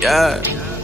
Yeah. yeah.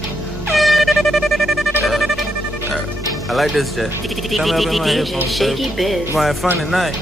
I like this, Jay. Come up in my headphones, Shakey baby. Biz. We might have fun tonight.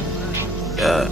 Yeah.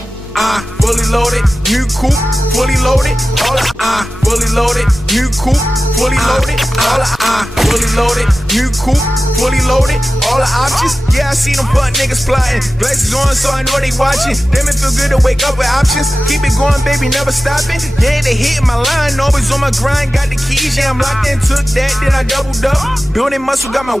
I fully loaded, new coupe, fully loaded, all I, I fully loaded, new coupe, uh, uh, fully loaded, all I, I fully loaded, new coupe, fully loaded, all the options. Yeah, I see them butt niggas plotting, glasses on so I know they watching. Damn, it feel good to wake up with options. Keep it going, baby, never stopping. Yeah, they hitting my line, always on my grind. Got the keys, yeah, I'm locked in, took that, then I doubled up. Building muscle, got my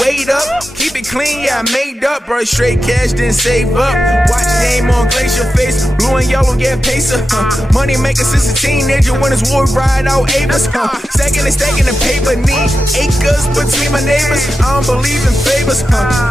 weight up. Keep it clean, yeah, I made up, bro. Straight cash, then save up. Watch game on glacier face, blue and yellow, yeah, pacer. Huh. Money maker since a teenager, when it's war, ride out Avis. Huh. Stacking and stacking the paper, need acres between my neighbors. I don't believe in favors.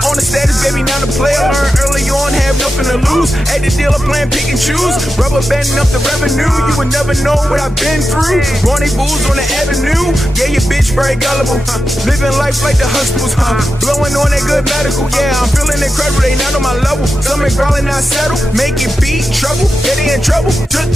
On the status, baby, now the player learn early on, have nothing to lose. At the dealer, playing pick and choose. Rubber banding up the revenue, you would never know what I've been through. Rendezvous on the avenue, yeah, your bitch very gullible. Huh. Living life like the Huxtables, huh? Blowing on that good medical, yeah, I'm feeling incredible. They not on my level. Some growling, I settle. Make it beat trouble, yeah, they in trouble.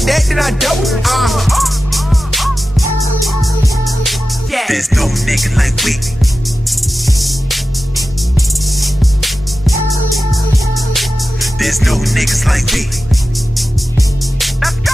That, then I double. Uh. Yeah. There's no nigga like we. There's no niggas like we.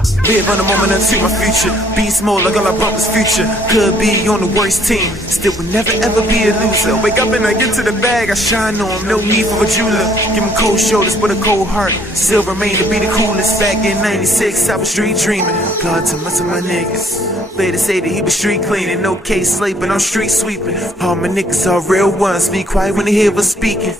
Live on the moment and see my future. Beast mode, like all I bump is future. Could be on the worst team. Still would never ever be a loser. Wake up and I get to the bag, I shine on No need for a jeweler. Give 'em cold shoulders but a cold heart. Still remain to be the coolest. Back in 96, I was street dreaming. God to most my niggas. Later say that he was street cleaning. No case sleeping, I'm street sweeping. All my niggas are real ones. Be quiet when they hear us speaking.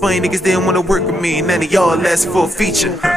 Funny niggas didn't wanna work with me. None of y'all asked for a feature.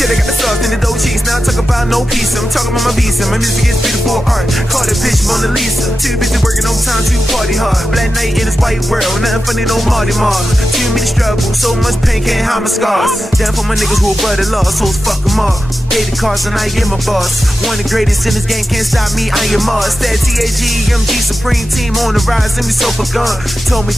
Kid, I got the sauce in the dough cheese. Now I talk about no peace. I'm talking about my visa. My music is beautiful art. Call that bitch Mona Lisa. Too busy working overtime to party hard. Black night in this white world. Nothing funny, no Marty Mark. Too many struggles. So much pain can't hide my scars. Down for my niggas who are brother lost. Hoes fuck them up. Pay the cars and I get my boss. One of the greatest in this game can't stop me. I am Mars. That TAG, MG Supreme Team on the rise. Send me so for gun. Told me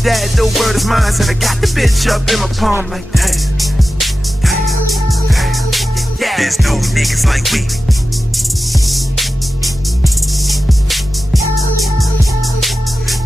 that the world is mine. And I got the bitch up in my palm like that. Niggas like we.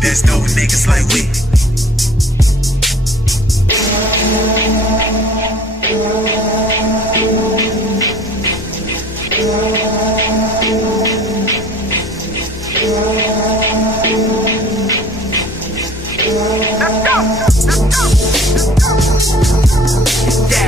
There's no niggas like we.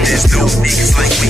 There's no niggas like we.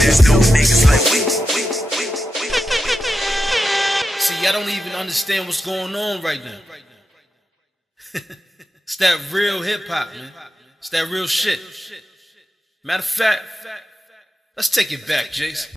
There's no niggas like we. See, y'all don't even understand what's going on right now. it's that real hip hop, man. It's that real shit. Matter of fact, let's take it back, Jason.